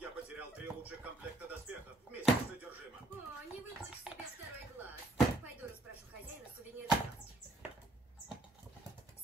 Я потерял три лучших комплекта доспехов вместе с содержимым. О, не выплачь себе второй глаз. Пойду расспрошу хозяина сувенирный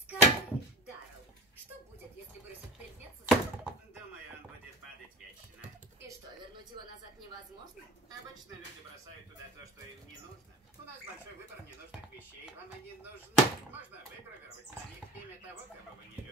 Скажи, Даррелл, что будет, если бросить предмет со столом? Думаю, он будет падать вечно. И что, вернуть его назад невозможно? Обычно люди бросают туда то, что им не нужно. У нас большой выбор ненужных вещей, она не нужна. Можно выгравировать на них имя того, кого вы не